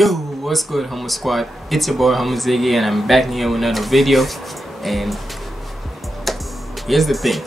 Yo, what's good, Humble Squad? It's your boy, Humble Ziggy, and I'm back here with another video. And here's the thing.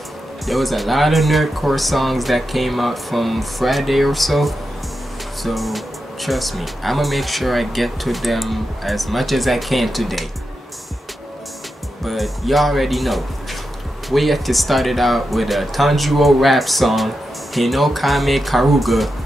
There was a lot of nerdcore songs that came out from Friday or so. So, trust me, I'm gonna make sure I get to them as much as I can today. But you already know. We have to start it out with a Tanjiro rap song, Hinokami Karuga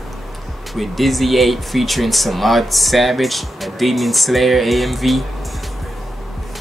with Dizzy 8 featuring Samad Savage, a Demon Slayer AMV.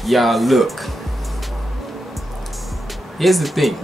Y'all look. Here's the thing.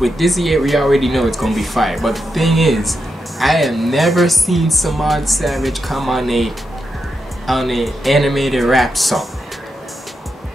With Dizzy 8 we already know it's gonna be fire. But the thing is, I have never seen Samad Savage come on a on a animated rap song.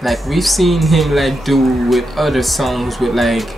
Like we've seen him like do with other songs with like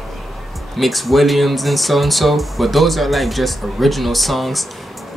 Mix Williams and so and so, but those are like just original songs.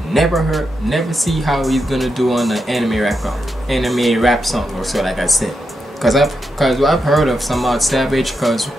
Never heard, never see how he's gonna do on an anime rap song, anime rap song or so. Like I said, cause I've, cause I've heard of Samad Savage, cause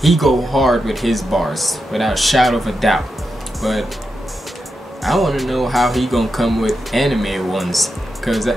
he go hard with his bars without a shadow of a doubt. But I want to know how he gonna come with anime ones, cause.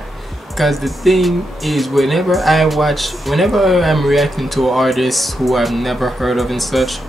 Cause the thing is, whenever I watch, whenever I'm reacting to artists who I've never heard of and such,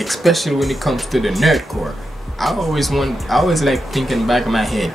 especially when it comes to the nerdcore, I always want, I always like thinking back in my head,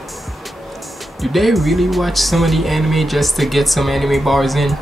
do they really watch some of the anime just to get some anime bars in,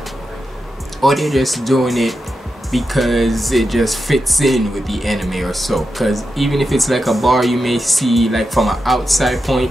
or they're just doing it because it just fits in with the anime or so? Cause even if it's like a bar you may see like from an outside point,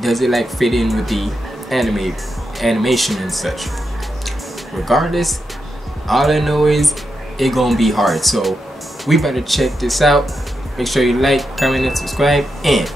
does it like fit in with the anime animation and such. Regardless all I know is it gonna be hard. So we better check this out. Make sure you like comment and subscribe. And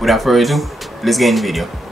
without further ado let's get in the video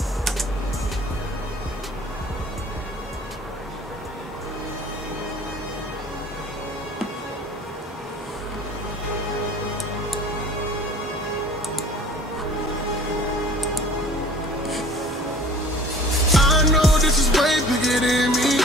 bigger than me.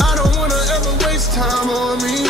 I don't wanna ever waste time on me.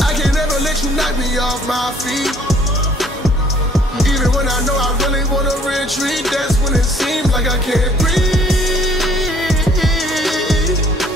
I can never let you knock me off my feet. Even when I know I really wanna retreat, that's when it seems like I can't breathe.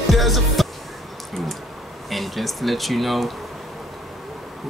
There's a and just to let you know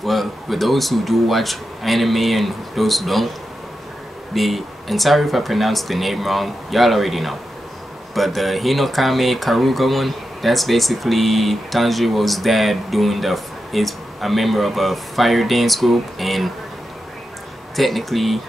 well for those who do watch anime and those who don't the and sorry if I pronounced the name wrong y'all already know but the Hinokami Karuga one that's basically Tanjiro's dad doing the is a member of a fire dance group. And technically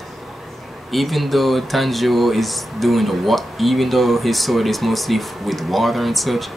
even though Tanjiro is doing the what even though his sword is mostly with water and such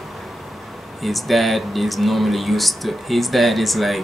his dad is normally used to his dad is like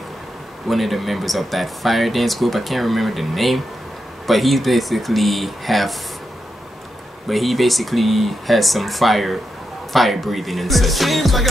one of the members of that fire dance group. I can't remember the name but he basically have but he basically has some fire fire breathing and such like.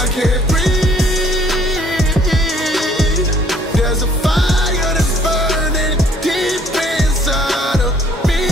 There's a fire that's burning deep inside of me.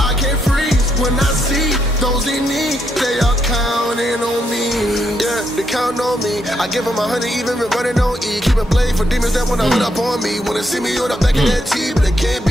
I can't freeze when I see those in need. They are counting on me. Yeah, they count on me. I give them a even running on E. Keep a blade for demons that wanna hood up on me. Wanna see me on the back of that but they can't.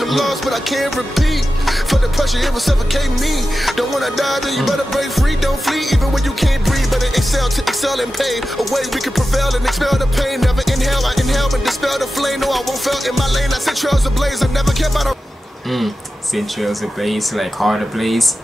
A loss, but I can't repeat. For the pressure, it will suffocate me. Don't wanna die, then you better break free. Don't flee, even when you can't breathe. Better excel to excel in pain. A way we can prevail and expel the pain. Never inhale, I inhale and dispel the flame. No, I won't fail in my lane. I set trails ablaze. I never care about a mm, Centrals ablaze like hard ablaze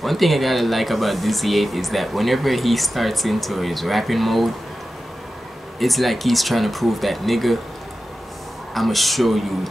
one thing i gotta like about dizzy 8 is that whenever he starts into his rapping mode it's like he's trying to prove that nigga i'ma show you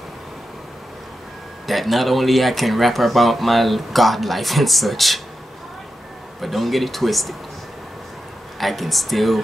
that not only I can rap about my god life and such, but don't get it twisted. I can still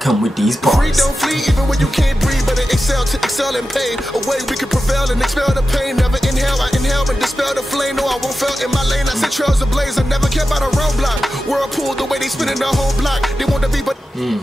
come with these Free, bars. don't flee, even when you can't breathe. Better excel to excel in pain. A way we can prevail and expel the pain. Never inhale, I inhale and dispel the flame. No, I won't fail in my lane. I set trails ablaze. I never care about a roadblock. Whirlpool, the way they spinning the whole block. They want to be, but hmm.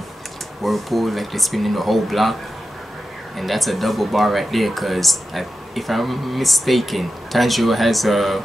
Whirlpool like they're spinning the whole block. And that's a double bar right there because if I'm mistaken, Tanjiro has a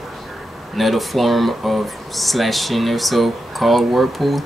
another form of slashing or so called Whirlpool.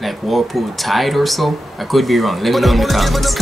like Whirlpool Tide or so. I could be wrong. Let me know in the comments.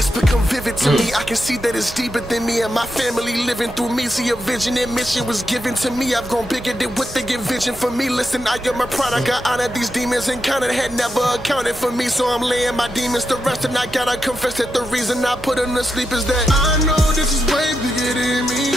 See me in my region up cause the flow hot. It's become vivid to mm. me. I can see that it's deeper than me and my family living through me. See a vision and mission was given to me. I've grown bigger than what they envisioned for me. Listen, I am a product. I honor these demons and encountered had never accounted for me. So I'm laying my demons to rest and I gotta confess that the reason I put them to sleep is that I know this is way bigger than me.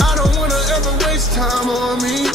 I don't wanna ever waste time on me.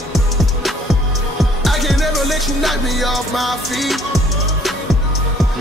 I can never let you knock me off my feet.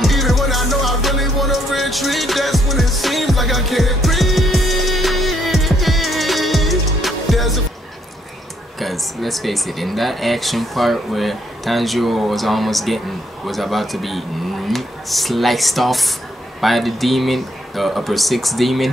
Even when I know I really wanna retreat, that's when it seems like I can't breathe. Cause let's face it, in that action part where Tanjiro was almost getting, was about to be sliced off by the demon, the upper six demon,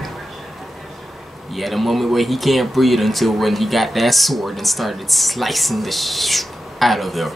he had a moment where he can't breathe until when he got that sword and started slicing the sh out of there.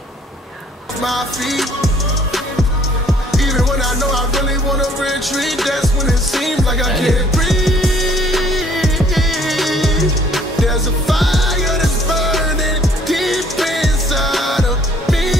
Wanna that's when it seems like I can't breathe. There's a fire that's burning deep inside of me.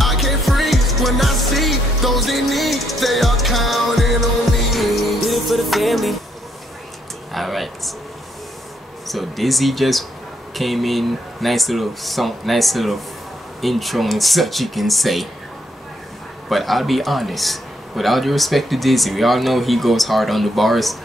I can't freeze when I see those in need. They are counting on me. Did it for the family. Alright. So Dizzy just came in. Nice little song. Nice little intro and such you can say. But I'll be honest, with all due respect to Dizzy, we all know he goes hard on the bars.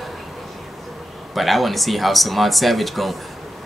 But I want to see how Samad Savage going.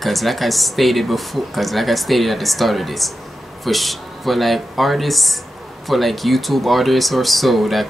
Cause like I stated before, cause like I stated at the start of this, for for like artists, for like YouTube artists or so that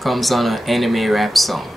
comes on an anime rap song,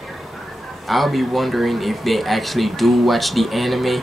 I'll be wondering if they actually do watch the anime,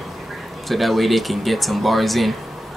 so that way they can get some bars in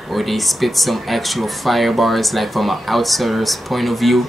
or they spit some actual fire bars like from an outsider's point of view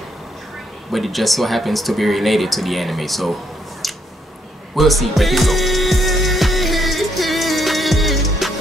but it just so happens to be related to the anime so we'll see but here go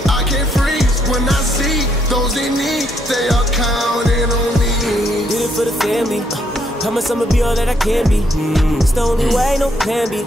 I can't freeze when I see those in need they are counting on me. Did it for the family. Uh, promise I'ma be all that I can be. Mm, it's the only way no plan B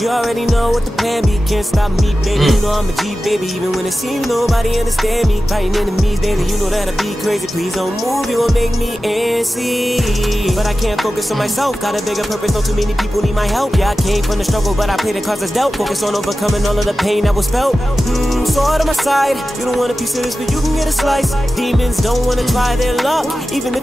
you already know what the plan be. Can't stop me, baby. You know I'm a G, baby. Even when it seems nobody understand me. Fighting enemies daily, you know that I be crazy. Please don't move, You will make me antsy. But I can't focus on myself. Got a bigger purpose, not too many people need my help. Yeah, I came from the struggle, but I play the cards as dealt. Focus on overcoming all of the pain that was felt. Mm, sword on my side. You don't want a piece of this, but you can get a slice. Demons don't wanna try their luck. Even if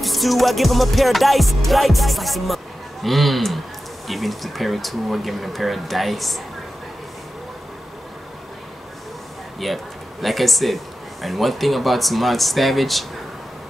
it's two, I give them a pair of dice. Like, slice him up. Mmm even if it's a pair of two or giving a pair of dice. Yep, like I said, and one thing about Samad Savage,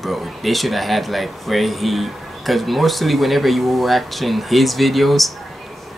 bro, they should have had like where he, because mostly whenever you were watching his videos,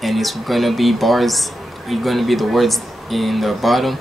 and it's gonna be bars, he gonna be the words in the bottom,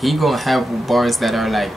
he gonna have bars that are like,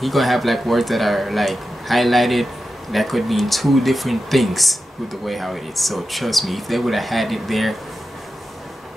he gonna have like words that are like highlighted that could mean two different things with the way how it is. So trust me, if they would have had it there,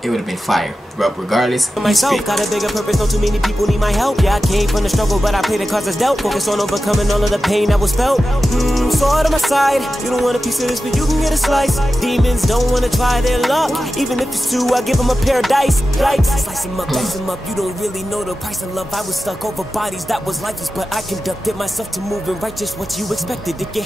it would have been fire. But regardless, myself got a bigger purpose. Not too many people need my help. Yeah, I came from the struggle, but I play the cards as dealt. Focus on overcoming all of the pain that was felt. Mm, sword on my side. You don't want a piece of this, but you can get a slice. Demons don't want to try their luck. Even if it's two, I give them a pair of dice. Like, slice them up, dice them up. You don't really know the price of love. I was stuck over bodies that was lifeless, but I conducted myself to move and right just what you expected. It get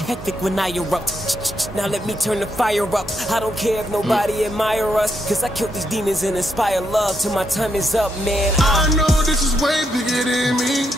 hectic when I erupt. Now let me turn the fire up. I don't care if nobody admire us, cause I killed these demons and inspire love love till my time is up, man. I know this is way bigger than me.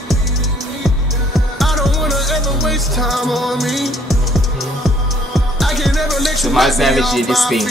I don't wanna ever waste time on me. I can never let you my savage did this thing.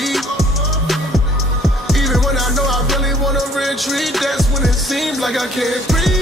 Even when I know I really wanna retreat, that's when it seems like I can't breathe.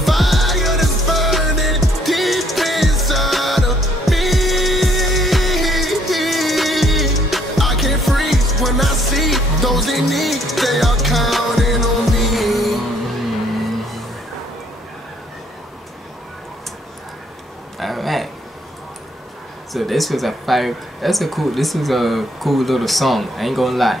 So this was a fire. That's a cool. This was a cool little song. I ain't gonna lie.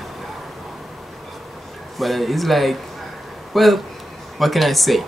But it's like, well, what can I say?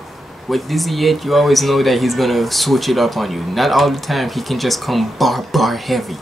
With Dizzy 8, you always know that he's gonna switch it up on you. Not all the time he can just come bar bar heavy.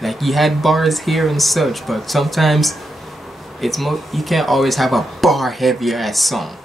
Like he had bars here and such, but sometimes it's more. You can't always have a bar heavier ass song.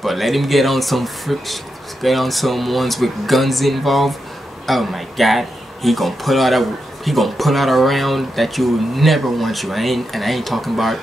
But let him get on some friction, get on some ones with guns involved. Oh my God, he gonna put out a he gonna put out a round that you never want you. I ain't and I ain't talking about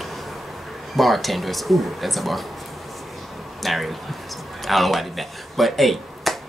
bartenders. Ooh, that's a bar. Not really. I don't know why I did that. But hey,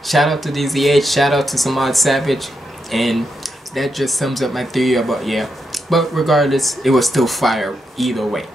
shout out to DZH, shout out to Samad Savage, and that just sums up my theory about yeah. But regardless, it was still fire either way.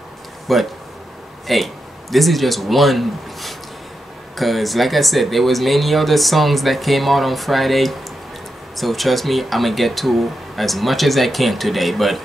But hey, this is just one Cause like I said, there was many other songs that came out on Friday. So trust me, I'm gonna get to as much as I can today. But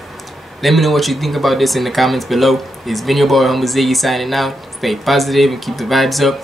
let me know what you think about this in the comments below. It's been your boy Humble Ziggy signing out. Stay positive and keep the vibes up.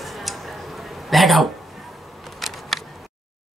Back out.